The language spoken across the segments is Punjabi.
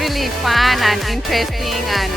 really fun and interesting and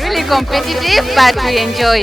really competitive, but we enjoy.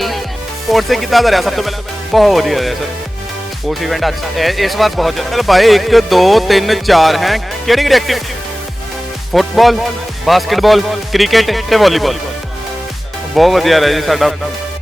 Sports ਸੇ ਕਿੱਦਾਂ ਦਾ ਰਿਹਾ ਸਭ ਤੋਂ ਪਹਿਲਾਂ? ਬਹੁਤ ਵਧੀਆ ਰਿਹਾ ਸਰ। ਸਪੋਰਟਸ ਇਵੈਂਟ ਅੱਜ ਇਸ ਵਾਰ ਬਹੁਤ ਜ਼ਿਆਦਾ। ਚਲ ਭਾਈ 1 2 3 4 ਹੈ। ਕਿਹੜੀ ਕਿਹੜੀ ਐਕਟੀਵਿਟੀ ਫੁੱਟਬਾਲ ਬਾਸਕਟਬਾਲ ਕ੍ਰਿਕਟ ਤੇ ਵਾਲੀਬਾਲ ਬਹੁਤ ਵਧੀਆ ਰਿਹਾ ਜੀ ਸਾਡਾ।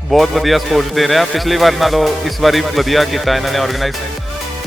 ਬਹੁਤ ਵਧੀਆ ਸਪੋਰਟਸ ਦੇ ਰਿਹਾ। ਪਿਛਲੀ ਵਾਰ ਨਾਲੋਂ ਇਸ ਵਾਰੀ ਵਧੀਆ ਕੀਤਾ ਇਹਨਾਂ ਨੇ ਆਰਗੇਨਾਈਜ਼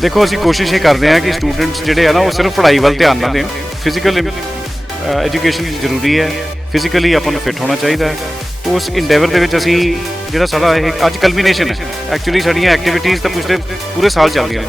ਦੇਖੋ ਅਸੀਂ ਕੋਸ਼ਿਸ਼ ਇਹ ਕਰਦੇ ਹਾਂ ਕਿ ਸਟੂਡੈਂਟਸ ਜਿਹੜੇ ਆ ਨਾ ਉਹ ਸਿਰਫ ਪੜ੍ਹਾਈ ਵੱਲ ਧਿਆਨ ਨਾ ਦੇਣ। ਫਿਜ਼ੀਕਲ ਐਜੂਕੇਸ਼ਨ ਜ਼ਰੂਰੀ ਹੈ। ਫਿਜ਼ੀਕਲੀ ਆਪਾਂ ਨੂੰ ਫਿੱਟ ਹੋਣਾ ਚਾਹੀਦਾ ਹੈ। ਉਸ ਇੰਡੇਵਰ ਦੇ ਵਿੱਚ ਅਸੀਂ ਜਿਹੜਾ ਸਾਡਾ ਇਹ ਅੱਜ ਕਲਮੀਨੇਸ਼ਨ ਹੈ। ਐਕਚੁਅਲੀ ਸਾਡੀਆਂ ਐਕਟੀਵਿਟੀਜ਼ ਤਾਂ ਪਿਛਲੇ ਪੂਰੇ ਸਾਲ ਚੱਲਦੀਆਂ ਨੇ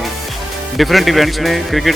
ਡਿਫਰੈਂਟ ਇਵੈਂਟਸ ਨੇ ਕ੍ਰਿਕਟ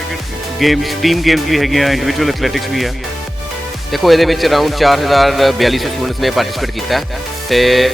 ਗੇਮਸ ਟੀਮ ਗੇਮਸ ਵੀ ਹੈਗੀਆਂ ਇੰਡੀਵਿਜੂਅਲ ਐਥਲੈਟਿਕਸ ਵੀ ਹੈ। ਦੇਖੋ ਇਹਦੇ ਵਿੱਚ ਅਰਾਊਂਡ 4042 ਸਟੂਡੈਂਟਸ ਨੇ ਪਾਰਟਿਸਿਪੇਟ ਕੀਤਾ ਹੈ। ਤੇ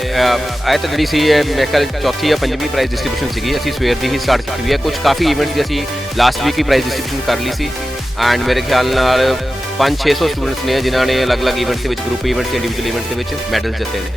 ਅਹ, ਤਾਂ ਜਿਹੜੀ ਸੀ ਇਹ ਮੇਰੇ ਖਿਆਲ ਚੌਥੀ ਜਾਂ ਪੰਜਵੀਂ ਪ੍ਰਾਈਜ਼ ਡਿਸਟ੍ਰੀਬਿਊਸ਼ਨ ਸੀਗੀ। ਅਸੀਂ ਸਵੇਰ ਦੀ ਹੀ ਸਟਾਰਟ ਕੀਤੀ ਹੋਈ ਹੈ। ਕੁਝ ਕਾਫੀ ਇਵੈਂਟਸ ਦੀ ਅਸੀਂ ਲਾਸਟ ਵੀਕ ਹੀ ਪ੍ਰਾਈਜ਼ ਡਿਸਟ੍ਰੀਬਿਊਸ਼ਨ ਕਰ ਲਈ ਸੀ। ਐਂਡ ਮੇਰੇ ਖਿਆਲ ਨਾਲ 5-600 ਸਟੂਡੈਂਟਸ ਨੇ ਜਿਨ੍ਹਾਂ ਨੇ ਅਲੱਗ-ਅਲੱਗ ਇਵੈਂਟਸ ਦੇ ਵਿੱਚ ਗਰੁੱਪ ਇਵੈਂਟਸ ਤੇ ਇੰਡੀਵਿਜੂਅਲ ਇਵੈਂਟਸ ਦੇ ਵਿੱਚ ਮੈਡਲ ਜਿੱਤੇ ਨੇ।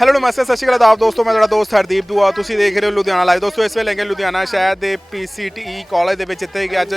ਹੈਲੋ ਨਮਸਤੇ, ਸਤਿ ਸ਼੍ਰੀ ਅਕਾਲ ਆਦਾਬ ਦੋਸਤੋ, ਮੈਂ ਤੁਹਾਡਾ ਦੋਸਤ ਹਰਦੀਪ ਦੂਆ। ਤੁਸੀਂ ਦੇਖ ਰਹੇ ਹੋ ਲੁਧਿਆਣਾ ਲਾਈਵ ਦੋਸਤੋ, ਇਸ ਵੇਲੇ ਹੈਗੇ ਲੁਧਿਆਣਾ ਸ਼ਹਿਰ ਦੇ ਪੀਸੀਟੀ ਕਾਲਜ ਦੇ ਵਿੱਚ ਇੱਥੇ ਕਿ ਅੱਜ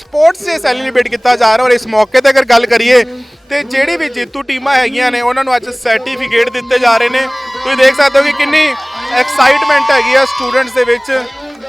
ਸਪੋਰਟਸ ਡੇ ਸੈਲੀਬ੍ਰੇਟ ਕੀਤਾ ਜਾ ਰਿਹਾ। ਔਰ ਇਸ ਮੌਕੇ ਤੇ ਅਗਰ ਗੱਲ ਕਰੀਏ, ਤੇ ਜਿਹੜੀ ਵੀ ਜੇਤੂ ਟੀਮਾਂ ਹੈਗੀਆਂ ਨੇ, ਉਹਨਾਂ ਨੂੰ ਅੱਜ ਸਰਟੀਫਿਕੇਟ ਦਿੱਤੇ ਜਾ ਰਹੇ ਨੇ। ਤੁਸੀਂ ਦੇਖ ਸਕਦੇ ਹੋ ਕਿ ਕਿੰਨੀ ਐਕਸਾਈਟਮੈਂਟ ਹੈਗੀ ਆ ਸਟੂਡੈਂਟਸ ਦੇ ਵਿੱਚ।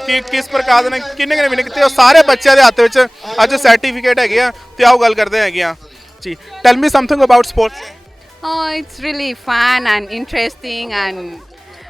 ਕਿ ਕਿਸ ਪ੍ਰਕਾਰ ਦੇ ਕਿੰਨੇ ਕਿੰਨੇ ਵਿਨ ਕੀਤੇ ਉਹ ਸਾਰੇ ਬੱਚਿਆਂ ਦੇ ਹੱਥ ਵਿੱਚ ਅੱਜ ਸਰਟੀਫਿਕੇਟ ਹੈਗੇ ਆ ਤੇ ਆਓ ਗੱਲ ਕਰਦੇ ਹੈਗੇ ਆ ਜੀ tell me something about sports Oh, it's really fun and interesting and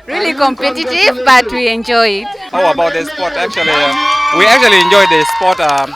really competitive, but we enjoy it. How about the sport? Actually, uh, we actually enjoy the sport. Um,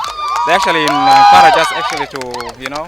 they actually encourage us actually to you know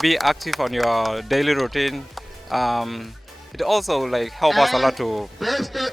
be active on your daily routine. Um, it also like help us a lot to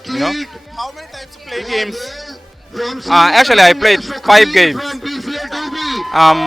you know. How many times you play games? Uh, actually, I played five games. Um,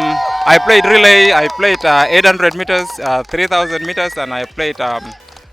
I played relay, I played uh, 800 meters, uh, 3000 meters, and I played um,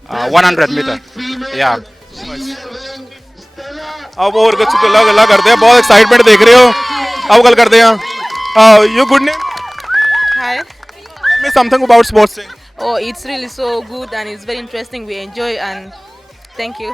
uh, 100 meters. Yeah. अब और कुछ लग लग करते हैं बहुत एक्साइटमेंट देख रहे हो। अब गल करते हैं you good name hi me something about sports oh it's really so good and it's very interesting. We enjoy and thank you.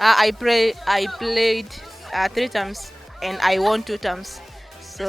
Uh, I pray. I played uh, three times and I won two times. So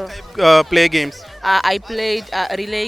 play games uh, I played uh, relay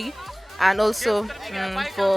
and also mm, for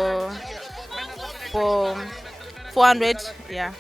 for 400. Yeah,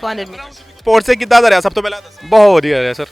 400 meters. Sports ਤੇ ਕਿੱਦਾਂ ਦਾ ਰਿਹਾ ਸਭ ਤੋਂ ਪਹਿਲਾਂ ਦੱਸੋ ਬਹੁਤ ਵਧੀਆ ਰਿਹਾ ਸਰ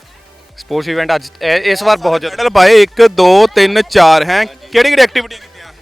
ਸਪੋਰਟਸ ਇਵੈਂਟ ਅੱਜ ਇਹ- ਇਸ ਵਾਰ ਬਹੁਤ ਜ਼ਿਆਦਾ ਮੈਡਲ ਭਾਈ 1 2 3 4 ਹੈ ਕਿਹੜੀ ਕਿਹੜੀ ਐਕਟੀਵਿਟੀ ਕੀਤੀਆਂ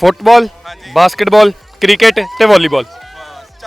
ਫੁੱਟਬਾਲ ਬਾਸਕਟਬਾਲ ਕ੍ਰਿਕਟ ਤੇ ਵਾਲੀਬਾਲ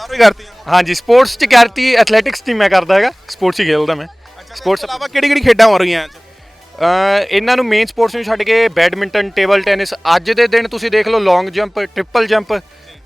ਹੀ ਕਰਤੀਆਂ ਹਾਂਜੀ ਸਪੋਰਟਸ ਚ ਕਰਤੀ ਐਥਲੈਟਿਕਸ ਦੀ ਮੈਂ ਕਰਦਾ ਹੈਗਾ। ਸਪੋਰਟਸ ਹੀ ਖੇਲਦਾ ਮੈਂ। ਸਪੋਰਟਸ ਇਲਾਵਾ ਕਿਹੜੀ ਕਿਹੜੀ ਖੇਡਾਂ ਹੋ ਰਹੀਆਂ ਅੱਜ? ਅ, ਇਹਨਾਂ ਨੂੰ ਮੇਨ ਸਪੋਰਟਸ ਨੂੰ ਛੱਡ ਕੇ ਬੈਡਮਿੰਟਨ ਟੇਬਲ ਟੈਨਿਸ ਅੱਜ ਦੇ ਦਿਨ ਤੁਸੀਂ ਦੇਖ ਲਓ ਲੌਂਗ ਜੰਪ ਟ੍ਰਿਪਲ ਜੰਪ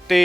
ਤੇ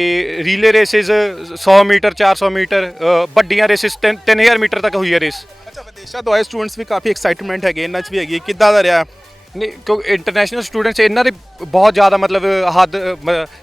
ਰੀਲੇ ਰੇਸਿਸ 100 ਮੀਟਰ 400 ਮੀਟਰ ਅ, ਵੱਡੀਆਂ ਰੇਸਿਸ 3000 ਮੀਟਰ ਤੱਕ ਹੋਈ ਹੈ ਰੇਸ ਅੱਛਾ ਵਿਦੇਸ਼ਾਂ ਤੋਂ ਆਏ ਸਟੂਡੈਂਟਸ ਵੀ ਕਾਫੀ ਐਕਸਾਈਟਮੈਂਟ ਹੈਗੇ ਇਹਨਾਂ 'ਚ ਵੀ ਹੈਗੀ। ਕਿੱਦਾਂ ਦਾ ਰਿਹਾ? ਨਹੀਂ ਕਿਉਂਕਿ ਇੰਟਰਨੈਸ਼ਨਲ ਸਟੂਡੈਂਟਸ ਇਹਨਾਂ ਦੇ ਬਹੁਤ ਜ਼ਿਆਦਾ ਮਤਲਬ ਹੱਦ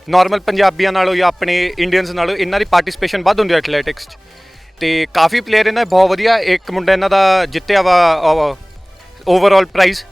ਨਾਰਮਲ ਪੰਜਾਬੀਆਂ ਨਾਲੋਂ ਜਾਂ ਆਪਣੇ ਇੰਡੀਅਨਸ ਨਾਲੋਂ ਇਹਨਾਂ ਦੀ ਪਾਰਟਿਸਿਪੇਸ਼ਨ ਵੱਧ ਹੁੰਦੀ ਹੈ ਐਥਲੈਟਿਕਸ 'ਚ। ਤੇ ਕਾਫੀ ਪਲੇਅਰ ਇਹਨਾਂ ਦੇ ਬਹੁਤ ਵਧੀਆ ਇੱਕ ਮੁੰਡਾ ਇਹਨਾਂ ਦਾ ਜਿੱਤਿਆ ਵਾ ਓਵਰਆਲ ਪ੍ਰਾਈਜ਼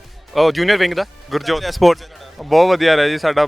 ਜੂਨੀਅਰ ਵਿੰਗ ਦਾ। ਗੁਰਜੋਤ। ਸਪੋਰਟਸ ਬਹੁਤ ਵਧੀਆ ਰਿਹਾ ਜੀ ਸਾਡਾ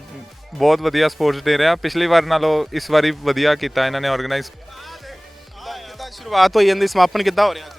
ਬਹੁਤ ਵਧੀਆ ਸਪੋਰਟਸ ਦੇ ਰਿਹਾ। ਪਿਛਲੀ ਵਾਰ ਨਾਲੋਂ ਇਸ ਵਾਰੀ ਵਧੀਆ ਕੀਤਾ ਇਹਨਾਂ ਨੇ ਆਰਗੇਨਾਈਜ਼ ਸ਼ੁਰੂਆਤ ਹੋਈ ਜਾਂਦੀ ਸਮਾਪਨ ਕਿੱਦਾਂ ਹੋ ਰਿਹਾ ਅੱਜ?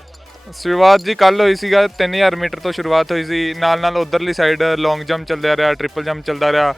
ਸ਼ੁਰੂਆਤ ਜੀ ਕੱਲ ਹੋਈ ਸੀਗਾ 3000 ਮੀਟਰ ਤੋਂ ਸ਼ੁਰੂਆਤ ਹੋਈ ਸੀ। ਨਾਲ ਨਾਲ ਉਧਰਲੀ ਸਾਈਡ ਲੌਂਗ ਜੰਪ ਚੱਲਦਾ ਰਿਹਾ ਟ੍ਰਿਪਲ ਜੰਪ ਚੱਲਦਾ ਰਿਹਾ।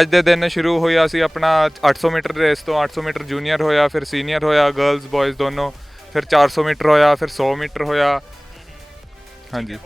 ਅੱਜ ਦੇ ਦਿਨ ਸ਼ੁਰੂ ਹੋਇਆ ਸੀ ਆਪਣਾ 800 ਮੀਟਰ ਰੇਸ ਤੋਂ 800 ਮੀਟਰ ਜੂਨੀਅਰ ਹੋਇਆ, ਫਿਰ ਸੀਨੀਅਰ ਹੋਇਆ ਗਰਲਸ ਬॉयਜ਼ ਦੋਨੋਂ, ਫਿਰ 400 ਮੀਟਰ ਹੋਇਆ, ਫਿਰ 100 ਮੀਟਰ ਹੋਇਆ। ਹਾਂਜੀ।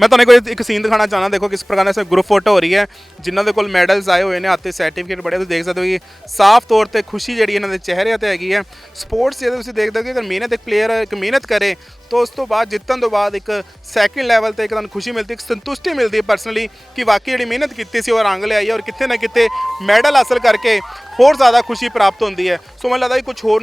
ਮੈਂ ਤੁਹਾਨੂੰ ਕੋਈ ਇੱਕ ਸੀਨ ਦਿਖਾਣਾ ਚਾਹਣਾ ਦੇਖੋ ਕਿਸ ਪ੍ਰਕਾਰ ਨਾਲ ਗਰੁੱਪ ਫੋਟੋ ਹੋ ਰਹੀ ਹੈ, ਜਿਨ੍ਹਾਂ ਦੇ ਕੋਲ ਮੈਡਲਸ ਆਏ ਹੋਏ ਨੇ, ਹੱਥੇ ਸਰਟੀਫਿਕੇਟ ਬੜੇ, ਤੁਸੀਂ ਦੇਖ ਸਕਦੇ ਹੋ ਕਿ ਸਾਫ਼ ਤੌਰ ਤੇ ਖੁਸ਼ੀ ਜਿਹੜੀ ਇਹਨਾਂ ਦੇ ਚਿਹਰਿਆਂ ਤੇ ਹੈਗੀ ਹੈ। ਸਪੋਰਟਸ ਜਿਹਦੇ ਤੁਸੀਂ ਦੇਖਦੇ ਹੋ ਕਿ ਅਗਰ ਮਿਹਨਤ ਇੱਕ ਪਲੇਅਰ ਇੱਕ ਮਿਹਨਤ ਕਰੇ, ਤਾਂ ਉਸ ਤੋਂ ਬਾਅਦ ਜਿੱਤਣ ਤੋਂ ਬਾਅਦ ਇੱਕ ਸੈਕਿੰਡ ਲੈਵਲ ਤੇ ਇੱਕ ਤੁਹਾਨੂੰ ਖੁਸ਼ੀ ਮਿਲਦੀ, ਇੱਕ ਸੰਤੁਸ਼ਟੀ ਮਿਲਦੀ ਹੈ ਪਰਸਨਲੀ ਕਿ ਵਾਕਈ ਜਿਹੜੀ ਮਿਹਨਤ ਕੀਤੀ ਸੀ ਉਹ ਰੰਗ ਲਿਆਈ ਔਰ ਕਿੱਥੇ ਨਾ ਕਿਤੇ ਮੈਡਲ ਹਾਸਲ ਕਰਕੇ ਹੋਰ ਜ਼ਿਆਦਾ ਖੁਸ਼ੀ ਪ੍ਰਾਪਤ ਹੁੰਦੀ ਹੈ। ਸੋ ਮੈਨੂੰ ਲੱਗਦਾ ਕਿ ਕੁਝ ਹੋਰ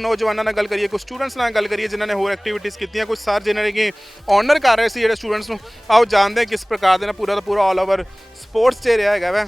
ਨੌਜਵਾਨਾਂ ਨਾਲ ਗੱਲ ਕਰੀਏ ਕੁਝ ਸਟੂਡੈਂਟਸ ਨਾਲ ਗੱਲ ਕਰੀਏ ਜਿਨ੍ਹਾਂ ਨੇ ਹੋਰ ਐਕਟੀਵਿਟੀਜ਼ ਕੀਤੀਆਂ ਕੁਝ ਸਰ ਜਿਨ੍ਹਾਂ ਨੇ ਕਿ ਆਨਰ ਕਰ ਰਹੇ ਸੀ ਜਿਹੜੇ ਸਟੂਡੈਂਟਸ ਨੂੰ। ਆਓ ਜਾਣਦੇ ਹਾਂ ਕਿਸ ਪ੍ਰਕਾਰ ਦੇ ਨਾਲ ਪੂਰਾ ਦਾ ਪੂਰਾ ਆਲ ਓਵਰ ਸਪੋਰਟਸ 'ਚ ਰਿਹਾ ਹੈਗਾ ਵੈ।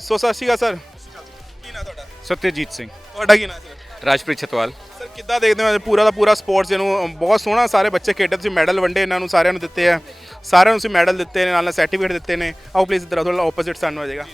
ਸੋ ਸਤਿ ਸ਼੍ਰੀ ਅਕਾਲ ਸਰ ਕੀ ਨਾਂ ਤੁਹਾਡਾ? ਸਤਿਅਜੀਤ ਸਿੰਘ। ਤੁਹਾਡਾ ਕੀ ਨਾਂ ਸਰ ਰਾਜਪ੍ਰੀਤ ਛਤਵਾਲ। ਸਰ ਕਿੱਦਾਂ ਦੇਖਦੇ ਹੋ ਪੂਰਾ ਦਾ ਪੂਰਾ ਸਪੋਰਟਸ ਜਿਹਨੂੰ ਬਹੁਤ ਸੋਹਣਾ ਸਾਰੇ ਬੱਚੇ ਖੇਡੇ ਤੁਸੀਂ ਮੈਡਲ ਵੰਡੇ ਇਹਨਾਂ ਨੂੰ ਸਾਰਿਆਂ ਨੂੰ ਦਿੱਤੇ ਆ। ਸਾਰਿਆਂ ਨੂੰ ਤੁਸੀਂ ਮੈਡਲ ਦਿੱਤੇ ਨੇ ਨਾਲ ਨਾਲ ਸਰਟੀਫਿਕੇਟ ਦਿੱਤੇ ਨੇ। ਆਓ ਪਲੀਜ਼ ਇਧਰ ਥੋੜਾ ਆਪੋਜ਼ਿਟ ਸਾਨੂੰ ਆ ਜਾਏਗਾ।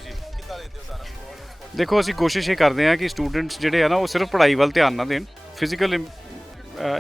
ਦੇਖੋ, ਅਸੀਂ ਕੋਸ਼ਿਸ਼ ਇਹ ਕਰਦੇ ਹਾਂ ਕਿ ਸਟੂਡੈਂਟਸ ਜਿਹੜੇ ਆ ਨਾ, ਉਹ ਸਿਰਫ ਪੜ੍ਹਾਈ ਵੱਲ ਧਿਆਨ ਨਾ ਦੇਣ। ਫਿਜ਼ੀਕਲ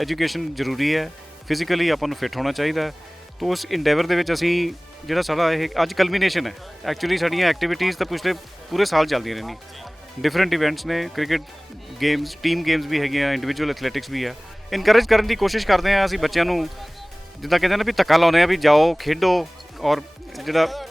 ਐਜੂਕੇਸ਼ਨ ਜ਼ਰੂਰੀ ਹੈ। ਫਿਜ਼ੀਕਲੀ ਆਪਾਂ ਨੂੰ ਫਿੱਟ ਹੋਣਾ ਚਾਹੀਦਾ ਹੈ। ਤਾਂ ਉਸ ਇੰਡੈਵਰ ਦੇ ਵਿੱਚ ਅਸੀਂ ਜਿਹੜਾ ਸਾਡਾ ਇਹ ਅੱਜ ਕਲਮੀਨੇਸ਼ਨ ਹੈ। ਐਕਚੁਅਲੀ ਸਾਡੀਆਂ ਐਕਟੀਵਿਟੀਜ਼ ਤਾਂ ਪਿਛਲੇ ਪੂਰੇ ਸਾਲ ਚੱਲਦੀਆਂ ਰਹਿੰਦੀਆਂ। ਡਿਫਰੈਂਟ ਇਵੈਂਟਸ ਨੇ ਕ੍ਰਿਕਟ ਗੇਮਸ ਟੀਮ ਗੇਮਸ ਵੀ ਹੈਗੀਆਂ ਇੰਡੀਵਿਜੂਅਲ ਐਥਲੈਟਿਕਸ ਵੀ ਆ। ਇਨਕਰੇਜ ਕਰਨ ਦੀ ਕੋਸ਼ਿਸ਼ ਕਰਦੇ ਆ ਅਸੀਂ ਬੱਚਿਆਂ ਨੂੰ। ਜਿੱਦਾਂ ਕਹਿੰਦੇ ਨੇ ਵੀ ਧੱਕਾ ਲਾਉਂਦੇ ਆ ਵੀ ਜਾਓ, ਖੇਡੋ ਔਰ ਜਿਹੜਾ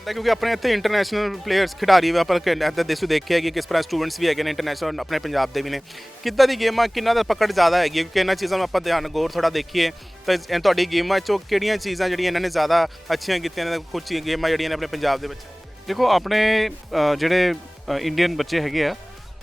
ਟਾਕਰਾ ਕਿਉਂਕਿ ਆਪਣੇ ਇੱਥੇ ਇੰਟਰਨੈਸ਼ਨਲ ਪਲੇਅਰਸ ਖਿਡਾਰੀ ਵੀ ਆਪਾਂ ਇੱਥੇ ਦੇਸੂ ਦੇਖਿਆ ਕਿ ਕਿਸ ਤਰ੍ਹਾਂ ਸਟੂਡੈਂਟਸ ਵੀ ਹੈਗੇ ਨੇ ਇੰਟਰਨੈਸ਼ਨਲ ਆਪਣੇ ਪੰਜਾਬ ਦੇ ਵੀ ਨੇ। ਕਿੱਦਾਂ ਦੀ ਗੇਮਾਂ ਕਿੰਨਾ ਦਾ ਪਕੜ ਜ਼ਿਆਦਾ ਹੈਗੀ ਹੈ? ਕਿਉਂਕਿ ਇਹਨਾਂ ਚੀਜ਼ਾਂ ਨੂੰ ਆਪਾਂ ਧਿਆਨ ਗੌਰ ਥੋੜਾ ਦੇਖੀਏ ਤਾਂ ਇਹ ਤੁਹਾਡੀ ਗੇਮਾਂ ਚੋਂ ਕਿਹੜੀਆਂ ਚੀਜ਼ਾਂ ਜਿਹੜੀਆਂ ਇਹਨਾਂ ਨੇ ਜ਼ਿਆਦਾ ਅੱਛੀਆਂ ਕੀਤੀਆਂ ਨੇ ਕੁਝ ਗੇਮਾਂ ਜਿਹੜੀਆਂ ਨੇ ਆਪਣੇ ਪੰਜਾਬ ਦੇ ਵਿੱਚ? ਦੇਖੋ ਆਪਣੇ ਅ, ਜਿਹੜੇ ਇੰਡੀਅਨ ਬੱਚੇ ਹੈਗੇ ਆ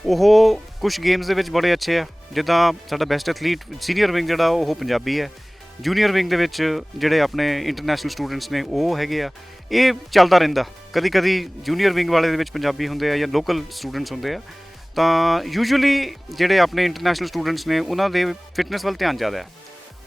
ਉਹ ਕੁਝ ਗੇਮਸ ਦੇ ਵਿੱਚ ਬੜੇ ਅੱਛੇ ਆ। ਜਿੱਦਾਂ ਸਾਡਾ ਬੈਸਟ ਐਥਲੀਟ ਸੀਨੀਅਰ ਵਿੰਗ ਜਿਹੜਾ ਉਹ ਪੰਜਾਬੀ ਹੈ। ਜੂਨੀਅਰ ਵਿੰਗ ਦੇ ਵਿੱਚ ਜਿਹੜੇ ਆਪਣੇ ਇੰਟਰਨੈਸ਼ਨਲ ਸਟੂਡੈਂਟਸ ਨੇ ਉਹ ਹੈਗੇ ਆ। ਇਹ ਚੱਲਦਾ ਰਹਿੰਦਾ। ਕਦੀ ਕਦੀ ਜੂਨੀਅਰ ਵਿੰਗ ਵਾਲੇ ਦੇ ਵਿੱਚ ਪੰਜਾਬੀ ਹੁੰਦੇ ਆ ਜਾਂ ਲੋਕਲ ਸਟੂਡੈਂਟਸ ਹੁੰਦੇ ਆ। ਤਾਂ ਯੂਜੂਅਲੀ ਜਿਹੜੇ ਆਪਣੇ ਇੰਟਰਨੈਸ਼ਨਲ ਸਟੂਡੈਂਟਸ ਨੇ ਉਹਨਾਂ ਦੇ ਫਿਟਨੈਸ ਵੱਲ ਧਿਆਨ ਜ਼ਿਆਦਾ ਹੈ।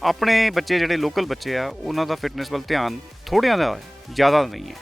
ਆਪਣੇ ਬੱਚੇ ਜਿਹੜੇ ਲੋਕਲ ਬੱਚੇ ਆ ਉਹਨਾਂ ਦਾ ਫਿਟਨੈਸ ਵੱਲ ਧਿਆਨ ਥੋੜ੍ਹਿਆਂ ਦਾ ਜ਼ਿਆਦਾ ਨਹੀਂ ਹੈ।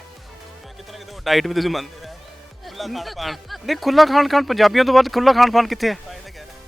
ਕਿਤੇ ਨਾ ਕਿਤੇ ਡਾਈਟ ਵੀ ਤੁਸੀਂ ਮੰਨਦੇ ਹੋ ਖੁੱਲਾ ਖਾਣ ਪਾਣ। ਨਹੀਂ ਖੁੱਲਾ ਖਾਣ ਖਾਣ ਪੰਜਾਬੀਆਂ ਤੋਂ ਵੱਧ ਖੁੱਲਾ ਖਾਣ ਪਾਣ ਕਿੱਥੇ ਹੈ?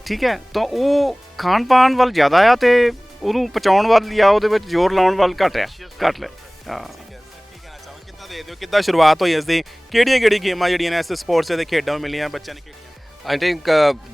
ਠੀਕ ਹੈ ਤਾਂ ਉਹ ਖਾਣ ਪਾਣ ਵੱਲ ਜ਼ਿਆਦਾ ਆ ਤੇ ਉਹਨੂੰ ਪਚਾਉਣ ਵੱਲ ਜਾਂ ਉਹਦੇ ਵਿੱਚ ਜ਼ੋਰ ਲਾਉਣ ਵੱਲ ਘੱਟ ਆ ਘੱਟ ਲੈ ਹਾਂ। ਕੀ ਕਹਿਣਾ ਚਾਹੋਗੇ ਕਿੱਦਾਂ ਦੇ ਦਿਓ ਕਿੱਦਾਂ ਸ਼ੁਰੂਆਤ ਹੋਈ ਇਸ ਦੀ? ਕਿਹੜੀਆਂ ਕਿਹੜੀਆਂ ਗੇਮਾਂ ਜਿਹੜੀਆਂ ਨੇ ਇਸ ਸਪੋਰਟਸ ਦੇ ਖੇਡਾਂ ਨੂੰ ਮਿਲੀਆਂ ਬੱਚਿਆਂ ਨੇ ਖੇਡੀਆਂ ਆਈ ਥਿੰਕ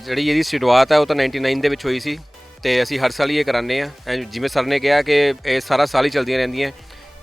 ਜਿਹੜੀ ਇਹਦੀ ਸ਼ੁਰੂਆਤ ਹੈ ਉਹ ਤਾਂ 99 ਦੇ ਵਿੱਚ ਹੋਈ ਸੀ ਤੇ ਅਸੀਂ ਹਰ ਸਾਲ ਹੀ ਇਹ ਕਰਾਉਂਦੇ ਆ ਜਿਵੇਂ ਸਰ ਨੇ ਕਿਹਾ ਕਿ ਇਹ ਸਾਰਾ ਸਾਲ ਹੀ ਚੱਲਦੀਆਂ ਰਹਿੰਦੀਆਂ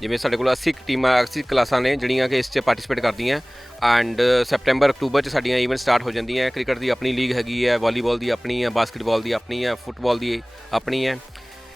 ਜਿਵੇਂ ਸਾਡੇ ਕੋਲ 80 ਕੁ ਟੀਮਾਂ 80 ਕਲਾਸਾਂ ਨੇ ਜਿਹੜੀਆਂ ਕਿ ਇਸ 'ਚ ਪਾਰਟਿਸਿਪੇਟ ਕਰਦੀਆਂ। ਐਂਡ ਸੈਪਟੈਂਬਰ ਅਕਤੂਬਰ 'ਚ ਸਾਡੀਆਂ ਇਵੈਂਟ ਸਟਾਰਟ ਹੋ ਜਾਂਦੀਆਂ। ਕ੍ਰਿਕਟ ਦੀ ਆਪਣੀ ਲੀਗ ਹੈਗੀ ਹੈ ਵਾਲੀਬਾਲ ਦੀ ਆਪਣੀ ਹੈ ਬਾਸਕਟਬਾਲ ਦੀ ਆਪਣੀ ਹੈ ਫੁੱਟਬਾਲ ਦੀ ਆਪਣੀ ਹੈ।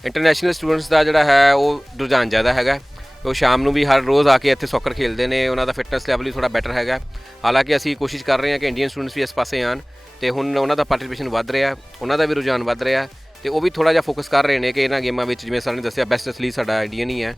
ਇੰਟਰਨੈਸ਼ਨਲ ਸਟੂਡੈਂਟਸ ਦਾ ਜਿਹੜਾ ਹੈ, ਉਹ ਰੁਝਾਨ ਜ਼ਿਆਦਾ ਹੈਗਾ ਉਹ ਸ਼ਾਮ ਨੂੰ ਵੀ ਹਰ ਰੋਜ਼ ਆ ਕੇ ਇੱਥੇ ਸੌਕਰ ਖੇਡਦੇ ਨੇ, ਉਹਨਾਂ ਦਾ ਫਿਟਨੈਸ ਲੈਵਲ ਵੀ ਥੋੜਾ ਬੈਟਰ ਹੈਗਾ ਹਾਲਾਂਕਿ ਅਸੀਂ ਕੋਸ਼ਿਸ਼ ਕਰ ਰਹੇ ਹਾਂ ਕਿ ਇੰਡੀਅਨ ਸਟੂਡੈਂਟਸ ਵੀ ਇਸ ਪਾਸੇ ਆਣ ਤੇ ਹੁਣ ਉਹਨਾਂ ਦਾ ਪਾਰਟਿਸਿਪੇਸ਼ਨ ਵੱਧ ਰਿਹਾ ਉਹਨਾਂ ਦਾ ਵੀ ਰੁਝਾਨ ਵੱਧ ਰਿਹਾ ਤੇ ਉਹ ਵੀ ਥੋੜਾ ਜਿਹਾ ਫੋਕਸ ਕਰ ਰਹੇ ਨੇ ਕਿ ਇਹਨਾਂ ਗੇਮਾਂ ਵਿੱਚ, ਜਿਵੇਂ ਸਰ ਨੇ ਦੱਸਿਆ ਬੈਸਟ ਐਥਲੀਟ ਸਾਡਾ ਇੰਡੀਅਨ ਹੀ ਹੈ।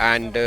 ਐਂਡ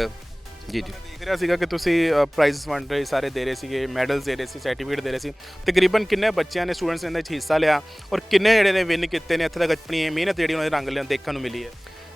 ਜੀ ਜੀ। ਦੇਖ ਰਿਹਾ ਸੀਗਾ ਕਿ ਤੁਸੀਂ ਪ੍ਰਾਈਜ਼ਸ ਵੰਡ ਰਹੇ ਸਾਰੇ ਦੇ ਰਹੇ ਸੀਗੇ ਮੈਡਲਸ ਦੇ ਰਹੇ ਸੀ ਸਰਟੀਫਿਕੇਟ ਦੇ ਰਹੇ ਸੀ। ਤਕਰੀਬਨ ਕਿੰਨੇ ਬੱਚਿਆਂ ਨੇ ਸਟੂਡੈਂਟਸ ਨੇ ਇਹਦੇ ਵਿੱਚ ਹਿੱਸਾ ਲਿਆ ਔਰ ਕਿੰਨੇ ਜਿਹੜੇ ਨੇ ਵਿਨ ਕੀਤੇ ਨੇ ਇੱਥੇ ਤੱਕ ਆਪਣੀ ਮਿਹਨਤ ਜਿਹੜੀ ਉਹਨਾਂ ਦੇ ਰੰਗ ਲਿਆਂ ਦੇਖਣ ਨੂੰ ਮਿਲੀ ਹੈ?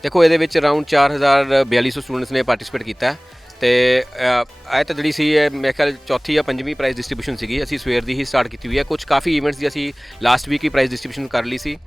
ਦੇਖੋ ਇਹਦੇ ਵਿੱਚ ਅਰਾਊਂਡ 4200 ਸਟੂਡੈਂਟਸ ਨੇ ਪਾਰਟਿਸਿਪੇਟ ਕੀਤਾ ਤੇ ਇਹ ਤਾਂ ਜਿਹੜੀ ਸੀ ਇਹ ਮੇਰੇ ਖਿਆਲ ਚੌਥੀ ਜਾਂ ਪੰਜਵੀਂ ਪ੍ਰਾਈਜ਼ ਡਿਸਟ੍ਰੀਬਿਊਸ਼ਨ ਸੀਗੀ। ਅਸੀਂ ਸਵੇਰ ਦੀ ਹੀ ਸਟਾਰਟ ਕੀਤੀ ਹੋਈ ਹੈ। ਕੁਝ ਕਾਫੀ ਇਵੈਂਟਸ ਦੀ ਅਸੀਂ ਲਾਸਟ ਵੀਕ ਹੀ ਪ੍ਰਾਈਜ਼ ਡਿਸਟ੍ਰੀਬਿਊਸ਼ਨ ਕਰ ਲਈ ਸੀ।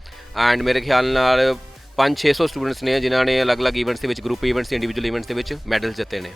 ਐਂਡ ਮੇਰੇ ਖਿਆਲ ਨਾਲ 5-600 ਸਟੂਡੈਂਟਸ ਨੇ ਜਿਨ੍ਹਾਂ ਨੇ ਅਲੱਗ-ਅਲੱਗ ਇਵੈਂਟਸ ਦੇ ਵਿੱਚ ਗਰੁੱਪ ਇਵੈਂਟਸ ਤੇ ਇੰਡੀਵਿਜੂਅਲ ਇਵੈਂਟਸ ਦੇ ਵਿੱਚ ਮੈਡਲ ਜਿੱਤੇ ਨੇ।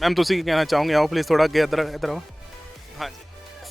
ਮੈਮ ਤੁਸੀਂ ਕੀ ਕਹਿਣਾ ਚਾਹੋਗੇ? ਆਓ ਪਲੀਜ਼ ਥੋੜਾ ਅੱਗੇ ਇੱਧਰ ਇੱਧਰ ਆਓ। ਹਾਂਜੀ।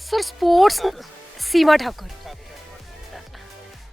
Sir sports Seema Thakur.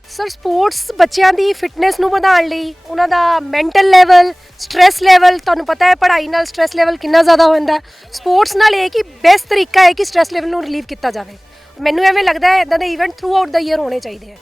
Sir sports ਬੱਚਿਆਂ ਦੀ ਫਿਟਨੈਸ ਨੂੰ ਵਧਾਉਣ ਲਈ ਉਹਨਾਂ ਦਾ ਮੈਂਟਲ ਲੈਵਲ ਸਟ्रेस ਲੈਵਲ ਤੁਹਾਨੂੰ ਪਤਾ ਹੈ ਪੜ੍ਹਾਈ ਨਾਲ ਸਟ्रेस ਲੈਵਲ ਕਿੰਨਾ ਜ਼ਿਆਦਾ ਹੋ। ਜਾਂਦਾ ਸਪੋਰਟਸ ਨਾਲ ਇਹ ਕਿ ਬੈਸਟ ਤਰੀਕਾ ਹੈ ਕਿ ਸਟ्रेस ਲੈਵਲ ਨੂੰ ਰਿਲੀਵ ਕੀਤਾ ਜਾਵੇ। ਮੈਨੂੰ ਐਵੇਂ ਲੱਗਦਾ ਹੈ ਇਦਾਂ ਦੇ ਇਵੈਂਟ ਥਰੂ ਦਾ ਈਅਰ ਹੋਣੇ ਚਾਹੀਦੇ ਹੈ।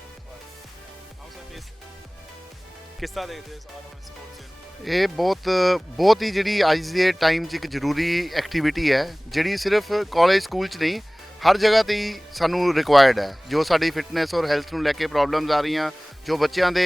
ਕਿਸ ਤਰ੍ਹਾਂ ਦੇਖਦੇ ਹੋ ਇਸ ਆਲ ਸਪੋਰਟਸ ਇਹ ਬਹੁਤ ਬਹੁਤ ਹੀ ਜਿਹੜੀ ਅੱਜ ਦੇ ਟਾਈਮ 'ਚ ਇੱਕ ਜ਼ਰੂਰੀ ਐਕਟੀਵਿਟੀ ਹੈ, ਜਿਹੜੀ ਸਿਰਫ ਕਾਲਜ ਸਕੂਲ 'ਚ ਨਹੀਂ, ਹਰ ਜਗ੍ਹਾ ਤੇ ਹੀ ਸਾਨੂੰ ਰਿਕੁਆਇਰਡ ਹੈ। ਜੋ ਸਾਡੀ ਫਿਟਨੈਸ ਔਰ ਹੈਲਥ ਨੂੰ ਲੈ ਕੇ ਪ੍ਰੋਬਲਮਸ ਆ ਰਹੀਆਂ, ਜੋ ਬੱਚਿਆਂ ਦੇ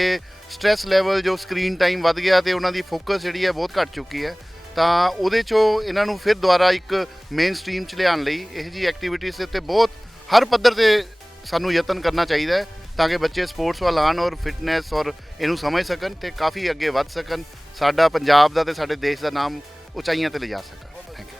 ਸਟ्रेस ਲੈਵਲ ਜੋ ਸਕਰੀਨ ਟਾਈਮ ਵੱਧ ਗਿਆ ਤੇ ਉਹਨਾਂ ਦੀ ਫੋਕਸ ਜਿਹੜੀ ਹੈ ਬਹੁਤ ਘਟ ਚੁੱਕੀ ਹੈ, ਤਾਂ ਉਹਦੇ 'ਚੋਂ ਇਹਨਾਂ ਨੂੰ ਫਿਰ ਦੁਬਾਰਾ ਇੱਕ ਮੇਨ ਸਟ੍ਰੀਮ 'ਚ ਲਿਆਉਣ ਲਈ ਇਹ ਜੀ ਐਕਟੀਵਿਟੀਜ਼ ਦੇ ਉੱਤੇ ਬਹੁਤ, ਹਰ ਪੱਧਰ ਤੇ ਸਾਨੂੰ ਯਤਨ ਕਰਨਾ ਚਾਹੀਦਾ ਹੈ। ਤਾਂ ਕਿ ਬੱਚੇ ਸਪੋਰਟਸ ਵੱਲ ਆਉਣ ਔਰ ਫਿਟਨੈਸ ਔਰ ਇਹਨੂੰ ਸਮਝ ਸਕਣ ਤੇ ਕਾਫੀ ਅੱਗੇ ਵੱਧ ਸਕਣ। ਸਾਡਾ ਪੰਜਾਬ ਦਾ ਤੇ ਸਾਡੇ ਦੇਸ਼ ਦਾ ਨਾਮ ਉਚਾਈਆਂ ਤੇ ਲਿਜਾ ਸਕਣ। ਥੈਂਕ ਯੂ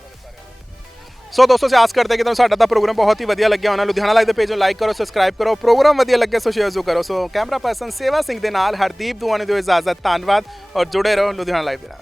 ਸੋ ਦੋਸਤੋ ਸੇ ਆਸ ਕਰਦੇ ਹਾਂ ਕਿ ਤੁਹਾਨੂੰ ਸਾਡਾ ਤਾਂ ਪ੍ਰੋਗਰਾਮ ਬਹੁਤ ਹੀ ਵਧੀਆ ਲੱਗਿਆ ਹੋਣਾ। ਲੁਧਿਆਣਾ ਲਾਈਵ ਦੇ ਪੇਜ ਨੂੰ ਲਾਈਕ ਕਰੋ ਸਬਸਕ੍ਰਾਈਬ ਕਰੋ। ਪ੍ਰੋਗਰਾਮ ਵਧੀਆ ਲੱਗੇ ਸੋ ਸ਼ੇਅਰ ਜ਼ਰੂਰ ਕਰੋ। ਸੋ ਕੈਮਰਾ ਪਰਸਨ ਸੇਵਾ ਸਿੰਘ ਦੇ ਨਾਲ ਹਰਦੀਪ ਦੁਆਨੇ ਦਿਓ ਇਜਾਜ਼ਤ। ਧੰਨਵਾਦ ਔਰ ਜੁੜੇ ਰਹੋ ਲੁਧਿਆਣਾ ਲਾਈਵ ਦੇ ਨਾਲ।